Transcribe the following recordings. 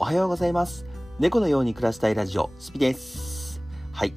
おはようございます。猫のように暮らしたいラジオ、スピです。はい。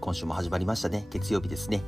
今週も始まりましたね。月曜日ですね。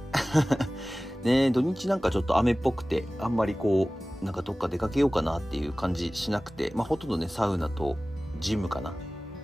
ね土日なんかちょっと雨っぽくて、あんまりこう、なんかどっか出かけようかなっていう感じしなくて、まあほとんどね、サウナとジムかな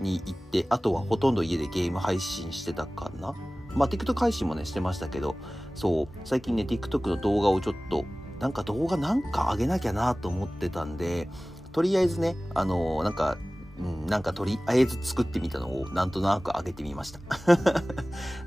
に行って、あとはほとんど家でゲーム配信してたかなまあ TikTok 配信もね、してましたけど、そう、最近ね、TikTok の動画をちょっと、なんか動画なんか上げなきゃなと思ってたんで、とりあえずね、あのー、なんかうん、なんかとりあえず作ってみたのをなんとなく上げてみました。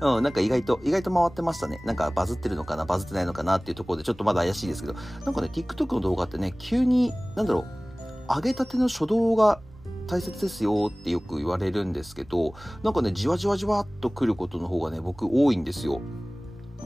うん、なんか意外と、意外と回ってましたね。なんかバズってるのかな、バズってないのかなっていうところでちょっとまだ怪しいですけど、なんかね、TikTok の動画ってね、急に、なんだろう、上げたての初動が大切ですよってよく言われるんですけど、なんかね、じわじわじわっと来ることの方がね、僕多いんですよ。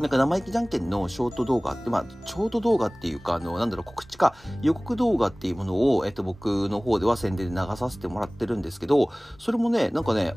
なんか生意気じゃんけんのショート動画って、まあ、ショート動画っていうか、あの、なんだろう、告知か、予告動画っていうものを、えっと、僕の方では宣伝で流させてもらってるんですけど、それもね、なんかね、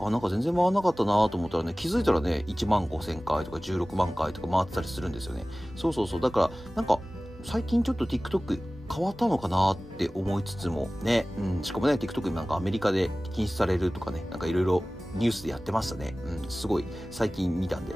あ、なんか全然回らなかったなと思ったらね、気づいたらね、1万5千回とか16万回とか回ってたりするんですよね。そうそうそう。だから、なんか、最近ちょっと TikTok 変わったのかなって思いつつもね、うん、しかもね、TikTok なんかアメリカで禁止されるとかね、なんかいろいろニュースでやってましたね。うん、すごい最近見たんで、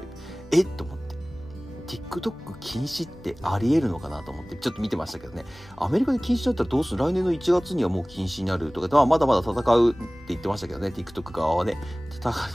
えっと思って。TikTok 禁止ってありえるのかなと思ってちょっと見てましたけどね。アメリカで禁止だったらどうする？来年の1月にはもう禁止になるとか、まあ、まだまだ戦うって言ってましたけどね TikTok 側はね。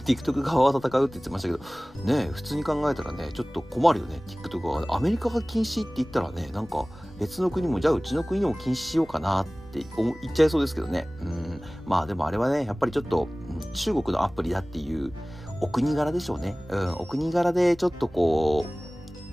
TikTok 側は戦うって言ってましたけど。ね普通に考えたらねちょっと困るよね TikTok 側アメリカが禁止って言ったらねなんか別の国もじゃあうちの国でも禁止しようかなって言っちゃいそうですけどね。うん。まあでもあれはねやっぱりちょっと中国のアプリだっていうお国柄でしょうね。うん、お国柄でちょっとこう、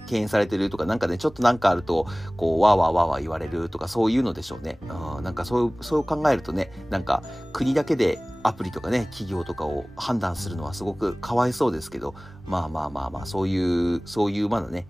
敬遠されてるとか、なんかね、ちょっとなんかあると、こう、わーわーわーわー言われるとか、そういうのでしょうね。うん、なんかそう、そう考えるとね、なんか国だけでアプリとかね、企業とかを判断するのはすごくかわいそうですけど、まあまあまあまあ、そういう、そういうまだね、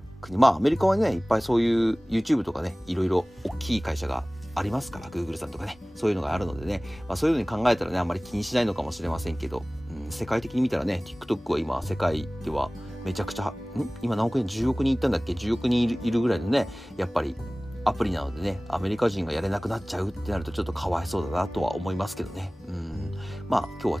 国、まあアメリカはね、いっぱいそういう YouTube とかね、いろいろ大きい会社がありますから、Google さんとかね、そういうのがあるのでね、まあそういうのに考えたらね、あんまり気にしないのかもしれませんけど、うん、世界的に見たらね、TikTok は今、世界では、めちゃくちゃ、ん？今何億人 ?10 億人いったんだっけ ?10 億人いるぐらいのね、やっぱりアプリなのでね、アメリカ人がやれなくなっちゃうってなるとちょっとかわいそうだなとは思いますけどね。うん。まあ今日は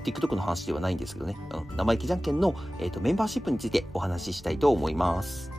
TikTok の話ではないんですけどね、うん、生意気じゃんけんの、えーとメンバーシップについてお話ししたいと思います。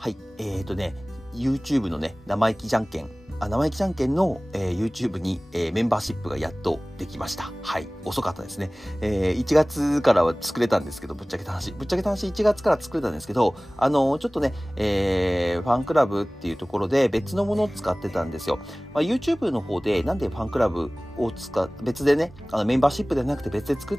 はい。えっ、ー、とね、YouTube のね、生意気じゃんけんあ生意気じゃんけんの、えー、YouTube に、えー、メンバーシップがやっとできました。はい。遅かったですね。えー、1月からは作れたんですけど、ぶっちゃけた話。ぶっちゃけた話1月から作れたんですけど、あのー、ちょっとね、えー、ファンクラブっていうところで別のものを使ってたんですよ。まあ、YouTube の方でなんでファンクラブを使っ、別でね、あのメンバーシップではなくて別で作っ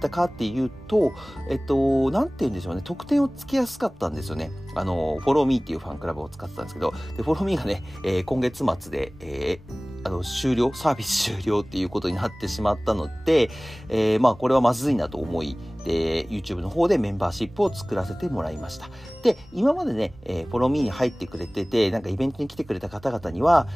たかっていうと、えっと、なんて言うんでしょうね、特典をつけやすかったんですよね。あの、フォローミーっていうファンクラブを使ってたんですけど、で、フォローミーがね、えー、今月末で、えー、あの終了？サービス終了っていうことになってしまったので、えー、まあこれはまずいなと思いで YouTube の方でメンバーシップを作らせてもらいました。で今までね、えー、フォローミーに入ってくれててなんかイベントに来てくれた方々には、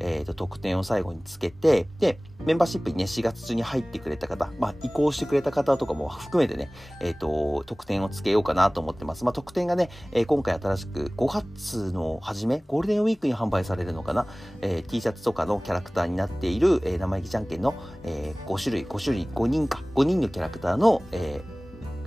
えーと、特典を最後につけてでメンバーシップにね4月中に入ってくれた方、まあ、移行してくれた方とかも 含めてね、えーと、特典をつけようかなと思ってます、まあ、特典がね、えー、今回新しく5月の初めゴールデンウィークに販売されるのかな、えー、T シャツとかのキャラクターになっている、えー、生意気じゃんけんの、えー、5種類5種類5人か5人のキャラクターの、えー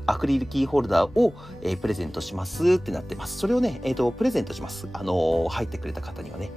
アクリルキーホルダーを、えー、プレゼントしますってなってます。それをね、えっ、ー、と、プレゼントします。あのー、入ってくれた方にはね。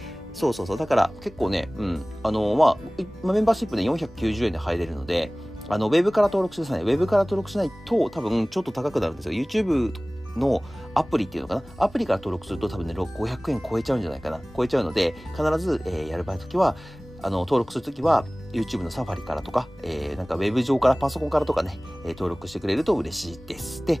そうそうそう。だから結構ね、うん、あのまあ、メンバーシップで490円で入れるので、あの、ウェブから登録してくださいね。ウェブから登録しないと多分ちょっと高くなるんですよ。YouTube のアプリっていうのかな？アプリから登録すると多分ね、500円超えちゃうんじゃないかな。超えちゃうので、必ず、えー、やる場合時は、あの、登録するときは、YouTube のサファリからとか、えー、なんかウェブ上からパソコンからとかね、えー、登録してくれると嬉しいです。で、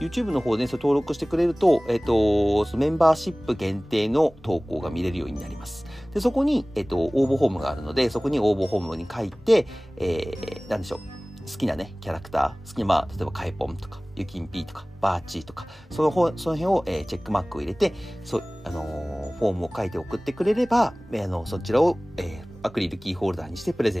YouTube の方で、ね、それ登録してくれると、えっ、ー、と、そのメンバーシップ限定の投稿が見れるようになります。で、そこに、えっ、と、応募フォームがあるので、そこに応募フォームに書いて、えー、なんでしょう。好きなね、キャラクター、好きな、まあ、例えばカエポンとか、ユキンピーとか、バーチーとか、その方、その辺を、えー、チェックマークを入れて、そう、あのー、フォームを書いて送ってくれれば、えー、あの、そちらを、えー、アクリルキーホルダーにしてプレゼ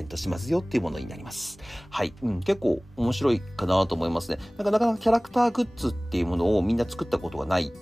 ントしますよっていうものになります。はい。うん、結構面白いかなと思いますね。なんかなかなかキャラクターグッズっていうものをみんな作ったことがない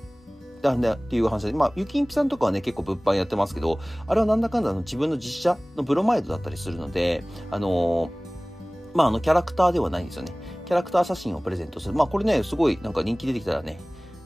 なんだっていう話で、まあ、ゆきんぴさんとかはね、結構物販やってますけど、あれはなんだかんだの自分の実写のブロマイドだったりするので、あのー、まあ、あの、キャラクターではないんですよね。キャラクター写真をプレゼントする。まあ、これね、すごいなんか人気出てきたらね、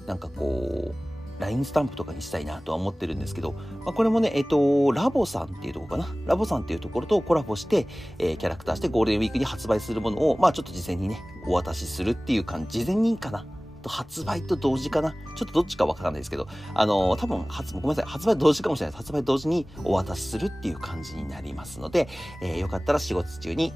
なんかこう、LINE スタンプとかにしたいなとは思ってるんですけど、まあ、これもね、えっ、と、ラボさんっていうところかな。ラボさんっていうところとコラボして、えー、キャラクターしてゴールデンウィークに発売するものを、まあちょっと事前にね、お渡しするっていう感じ、事前にかな。と発売と同時かなちょっとどっちかわからないですけど、あのー、多分発、ごめんなさい、発売同時かもしれない。発売同時にお渡しするっていう感じになりますので、えー、よかったら4月中に、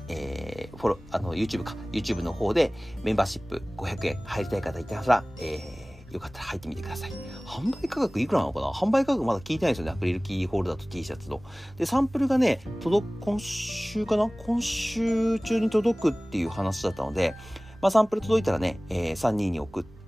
えー、フォロー、あの、YouTube か、YouTube の方でメンバーシップ500円入りたい方いたら、えー、よかったら入ってみてください。販売価格いくらなのかな？販売価格まだ聞いてないですよね。アクリルキーホルダーと T シャツの。で、サンプルがね、届く、今週かな？今週中に届くっていう話だったので、まあ、サンプル届いたらね、えー、3人に送って、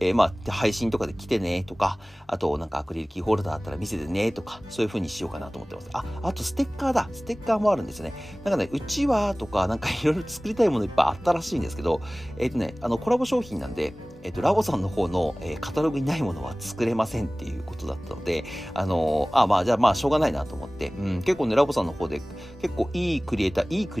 えー、まあ、配信とかで来てねとか、あと、なんかアクリルキーホルダーあったら見せてねとか、そういう風にしようかなと思ってます。あ、あとステッカーだ。ステッカーもあるんですよね。なんかね、うちわとか、なんかいろいろ作りたいものいっぱいあったらしいんですけど、えっ、ー、とね、あの、コラボ商品なんで、えっと、ラボさんの方の、えー、カタログにないものは作れませんっていうことだったので、あのー、あ、まあ、じゃあまあ、しょうがないなと思って、うん、結構ね、ラボさんの方で、結構いいクリエイター、いいク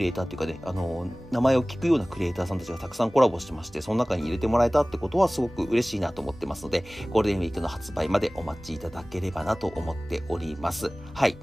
リエイターっていうかね、あの、名前を聞くようなクリエイターさんたちがたくさんコラボしてまして、その中に入れてもらえたってことはすごく嬉しいなと思ってますので、ゴールデンウィークの発売までお待ちいただければなと思っております。はい。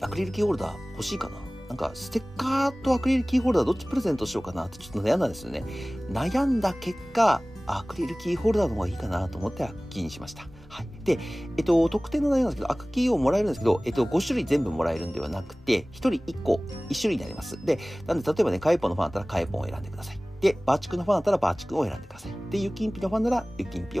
アクリルキーホルダー欲しいかな？なんかステッカーとアクリルキーホルダーどっちプレゼントしようかなってちょっと悩んだんですよね。悩んだ結果、アクリルキーホルダーの方がいいかなと思ってアクキーにしました。はい。で、えっと、特典の内容なんですけど、アクキーをもらえるんですけど、えっと、5種類全部もらえるんではなくて、1人1個、1種類になります。で、なんで、例えばね、カイポンのファンだったらカイポンを選んでください。で、バーチクのファンだったらバーチクを選んでください。で、ユキンピのファンならユキンピ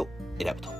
を選ぶと。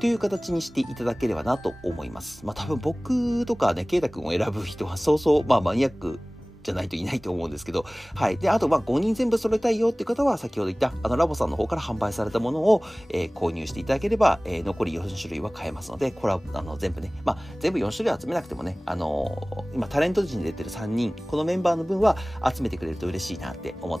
という形にしていただければなと思います。まあ多分僕とかね、ケイタ君を選ぶ人はそうそう、まあマニアックじゃないといないと思うんですけど、はい。で、あと、まあ、5人全部揃えたいよって方は、先ほど言った、あの、ラボさんの方から販売されたものを、えー、購入していただければ、えー、残り4種類は買えますので、これは、あの、全部ね、まあ、全部4種類集めなくてもね、あのー、今、タレント陣に出てる3人、このメンバーの分は集めてくれると嬉しいなって思っ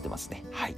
てますね。はい。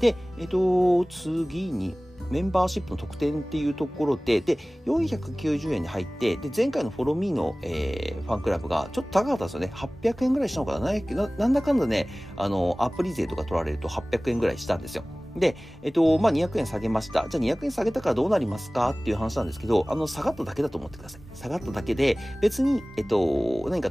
で、えっ、と、次に、メンバーシップの特典っていうところで、で、490円に入って、で、前回のフォローミーの、えー、ファンクラブがちょっと高かったんですよね。800円ぐらいしたのかな？ななんだかんだね、あの、アプリ税とか取られると800円ぐらいしたんですよ。で、えっと、まあ、200円下げました。じゃあ200円下げたからどうなりますかっていう話なんですけど、あの、下がっただけだと思ってください。下がっただけで、別に、えっと、何か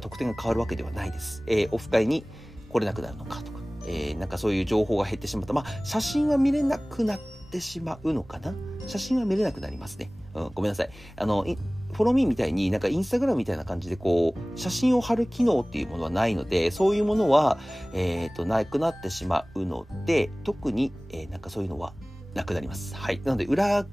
特典が変わるわけではないです。えー、オフ会に来れなくなるのかとか、えー、なんかそういう情報が減ってしまった。まあ、写真は見れなくなってしまうのかな？写真は見れなくなりますね。うん、ごめんなさい。あの、フォローミーみたいになんかインスタグラムみたいな感じでこう、写真を貼る機能っていうものはないので、そういうものは、えっ、ー、と、なくなってしまうので、特に、えー、なんかそういうのはなくなります。はい。なので、裏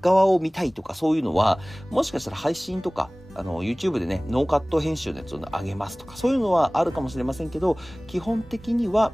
側を見たいとかそういうのは、もしかしたら配信とか、あの、YouTube でね、ノーカット編集のやつを上げますとか、そういうのはあるかもしれませんけど、基本的には、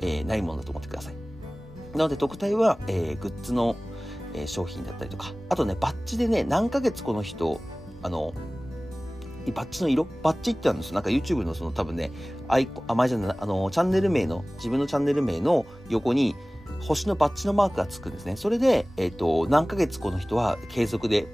えー、ないものだと思ってください。なので特待は、えー、グッズの、えー、商品だったりとか、あとね、バッジでね、何ヶ月この人、あの、バッジの色バッジってあるんですよ。なんか YouTube のその多分ね、アイコン、あ、前じゃない、あの、チャンネル名の、自分のチャンネル名の横に、星のバッジのマークがつくんですね。それで、えっ、ー、と、何ヶ月この人は継続で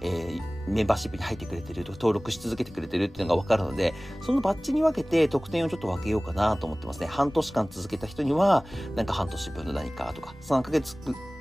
えー、メンバーシップに入ってくれてると登録し続けてくれてるっていうのが分かるので、そのバッジに分けて特典をちょっと分けようかなと思ってますね。半年間続けた人には、なんか半年分の何かとか、3ヶ月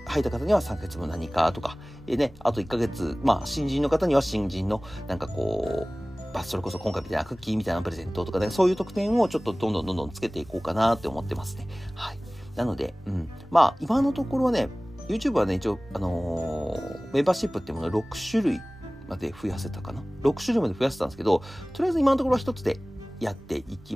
入った方には3ヶ月分何かとか、えね、あと1ヶ月、まあ、新人の方には新人の、なんかこう、それこそ今回みたいなクッキーみたいなプレゼントとかね、そういう特典をちょっとどんどんどんどんつけていこうかなって思ってますね。はい。なので、うん。まあ、今のところね、YouTube はね、一応、あのー、メンバーシップっていうものを6種類まで増やせたかな？6種類まで増やせたんですけど、とりあえず今のところは1つでやっていき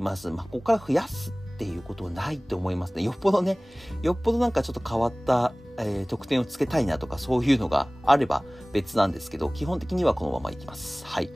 ます。まあ、ここから増やすっていうことはないと思いますね。よっぽどね、よっぽどなんかちょっと変わった、えー、特典をつけたいなとかそういうのがあれば別なんですけど、基本的にはこのままいきます。はい。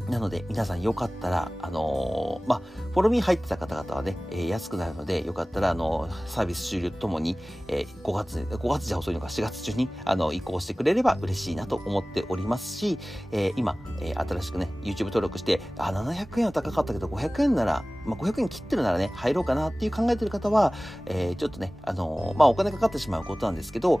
なので、皆さんよかったら、あのー、まあ、フォロミー入ってた方々はね、えー、安くなるので、よかったら、あのー、サービス終了ともに、えー、5月、5月じゃ遅いのか、4月中に、あの、移行してくれれば嬉しいなと思っておりますし、えー、今、えー、新しくね、YouTube 登録して、あ、700円は高かったけど、500円なら、まあ、500円切ってるならね、入ろうかなっていう考えてる方は、えー、ちょっとね、あの、まあ、お金かかってしまうことなんですけど、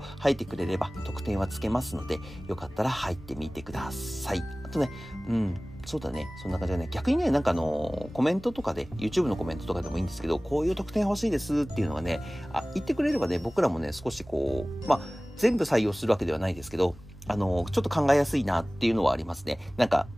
入ってくれれば得点はつけますので、よかったら入ってみてください。あとね、うん、そうだね。そんな感じでね。逆にね、なんかあの、コメントとかで、YouTube のコメントとかでもいいんですけど、こういう特典欲しいですっていうのがね、あ、言ってくれればね、僕らもね、少しこう、まあ、全部採用するわけではないですけど、あの、ちょっと考えやすいなっていうのはありますね。なんか、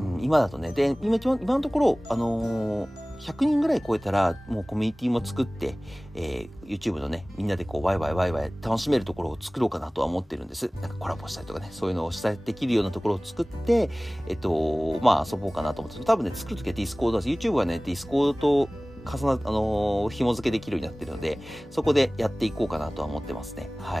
うん、今だとね、で、今、今のところ、あのー100人ぐらい超えたら、もうコミュニティも作って、えー、YouTube のね、みんなでこう、ワイワイワイワイ楽しめるところを作ろうかなとは思ってるんです。なんかコラボしたりとかね、そういうのをしたできるようなところを作って、えっと、まあ遊ぼうかなと思って、多分ね、作るときは Discord だし、YouTube はね、Discord と重な、あのー、紐付けできるようになってるので、そこでやっていこうかなとは思ってますね。は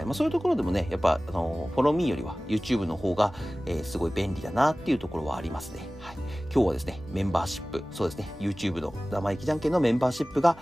い。まあそういうところでもね、やっぱ、あのー、フォローミーよりは YouTube の方が、えー、すごい便利だなっていうところはありますね。はい。今日はですね、メンバーシップ、そうですね、YouTube の生意気じゃんけんのメンバーシップが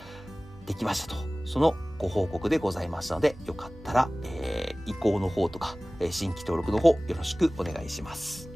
できましたと。そのご報告でございましたので、よかったら、えー、移行の方とか、え新規登録の方、よろしくお願いします。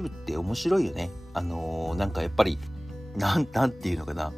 YouTube って面白いよね。あのー、なんかやっぱり、なん、なんていうのかな。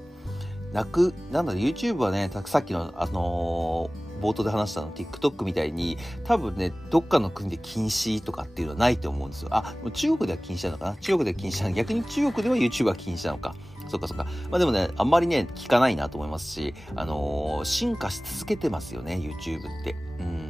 泣く、なんだろ、YouTube はね、さっきの、あのー、冒頭で話したの TikTok みたいに多分ねどっかの国で禁止とかっていうのはないと思うんですよ。あ中国では禁止なのかな？中国では禁止なの逆に中国では YouTube は禁止なのか？そっかそっか。まあでもねあんまりね聞かないなと思いますしあのー、進化し続けてますよね YouTube って。うん。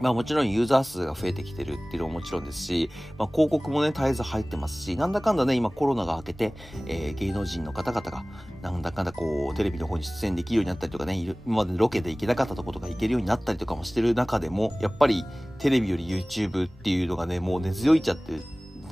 まあもちろんユーザー数が増えてきてるっていうのももちろんですし、まあ広告もね、絶えず入ってますし、なんだかんだね、今コロナが明けて、えー、芸能人の方々が、なんだかんだこう、テレビの方に出演できるようになったりとかね、今までロケで行けなかったとことか行けるようになったりとかもしてる中でも、やっぱりテレビより YouTube っていうのがね、もう根強いちゃって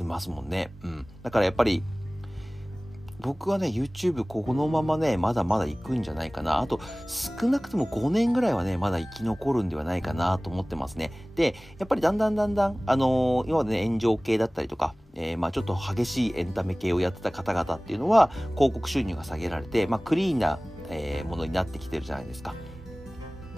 ますもんね。うん。だからやっぱり、僕はね、YouTube このままね、まだまだ行くんじゃないかな。あと、少なくとも5年ぐらいはね、まだ生き残るんではないかなと思ってますね。で、やっぱりだんだんだんだん、あのー、今までね、炎上系だったりとか、えー、まあちょっと激しいエンタメ系をやってた方々っていうのは、広告収入が下げられて、まあクリーンな、えー、ものになってきてるじゃないですか。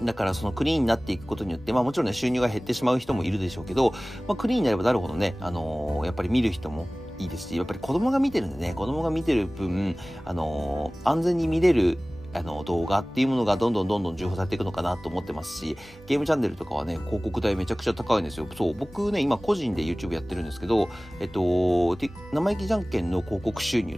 だからそのクリーンになっていくことによって、まあもちろんね、収入が減ってしまう人もいるでしょうけど、まあクリーンになればなるほどね、あのー、やっぱり見る人もいいですし、やっぱり子供が見てるんでね、子供が見てる分、あのー、安全に見れるあの動画っていうものがどんどんどんどん重宝されていくのかなと思ってますし、ゲームチャンネルとかはね、広告代めちゃくちゃ高いんですよ。そう、僕ね、今個人で YouTube やってるんですけど、えっと、生意気じゃんけんの広告収入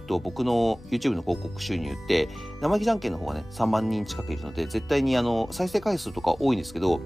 と僕の YouTube の広告収入って、生意気じゃんけんの方がね、3万人近くいるので、絶対にあの、再生回数とか多いんですけど、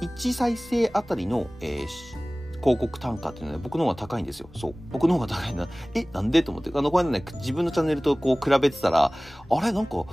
1再生あたりの、えー広告単価っていうのは、ね、僕の方が高いんですよ。そう。僕の方が高いな。え、なんで？と思って。あの、これね、自分のチャンネルとこう比べてたら、あれ？なんか、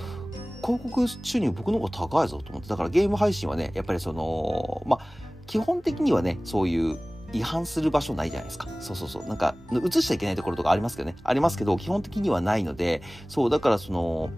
広告収入僕の方が高いぞと思って。だからゲーム配信はね、やっぱりその、まあ、基本的にはね、そういう違反する場所ないじゃないですか。そうそうそう。なんか、映しちゃいけないところとかありますけどね。ありますけど、基本的にはないので、そう、だからその、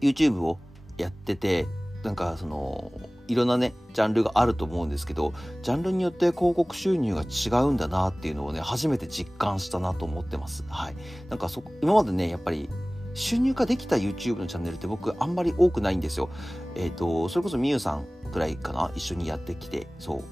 YouTube をやってて、なんかその、いろんなね、ジャンルがあると思うんですけど、ジャンルによって広告収入が違うんだなっていうのをね、初めて実感したなと思ってます。はい。なんかそ、今までね、やっぱり、収入化できた YouTube のチャンネルって僕あんまり多くないんですよ。えっ、ー、と、それこそみゆさんくらいかな一緒にやってきて、そう。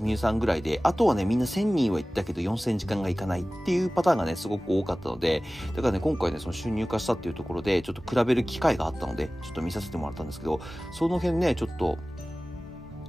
みゆさんぐらいで、あとはね、みんな1000人は行ったけど4000時間がいかないっていうパターンがね、すごく多かったので、だからね、今回ね、その収入化したっていうところで、ちょっと比べる機会があったので、ちょっと見させてもらったんですけど、その辺ね、ちょっと、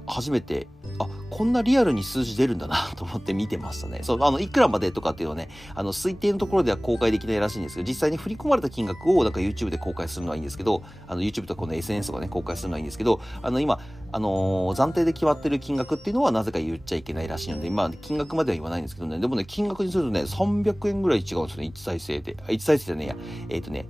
初めて、あ、こんなリアルに数字出るんだなと思って見てましたね。そう、あの、いくらまでとかっていうのはね、あの、推定のところでは公開できないらしいんですけど、実際に振り込まれた金額を、なんか YouTube で公開するのはいいんですけど、あの、YouTube とかこの SNS とかね、公開するのはいいんですけど、あの、今、あのー、暫定で決まってる金額っていうのはなぜか言っちゃいけないらしいので、まあ、金額までは言わないんですけどね、でもね、金額にするとね、300円ぐらい違うんですよね、1再生で。あ、1再生じゃねえや。えっ、ー、とね、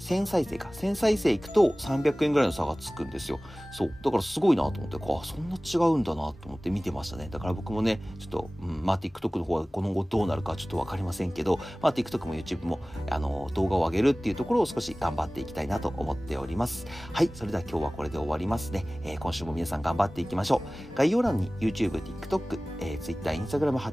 1000再生か。1000再生いくと300円ぐらいの差がつくんですよ。そう。だからすごいなと思って、あ、そんな違うんんだなと思って見てましたね。だから僕もね、ちょっと、うん、まあ TikTok の方は今後どうなるかちょっとわかりませんけど、まあ TikTok も YouTube も、あの、動画を上げるっていうところを少し頑張っていきたいなと思っております。はい、それでは今日はこれで終わりますね。えー、今週も皆さん頑張っていきましょう。概要欄に YouTube、TikTok、えー、Twitter、Instagram 貼っ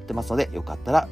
てますので、よかったら、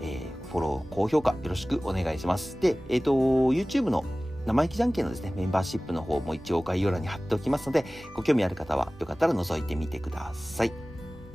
えー、フォロー、高評価よろしくお願いします。で、えっ、ー、と、YouTube の生意気じゃんけんのですね、メンバーシップの方も一応概要欄に貼っておきますので、ご興味ある方はよかったら覗いてみてください。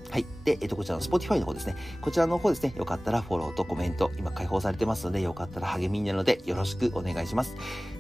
はい。で、えっと、こちらの Spotify の方ですね。こちらの方ですね、よかったらフォローとコメント、今開放されてますので、よかったら励みになるので、よろしくお願いします。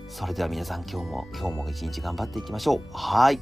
それでは皆さん、今日も、今日も一日頑張っていきましょう。はい。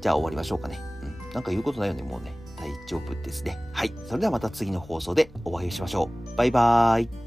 じゃあ終わりましょうかね。うん。なんか言うことないよね、もうね。大丈夫ですね。はい。それではまた次の放送でお会いしましょう。バイバーイ。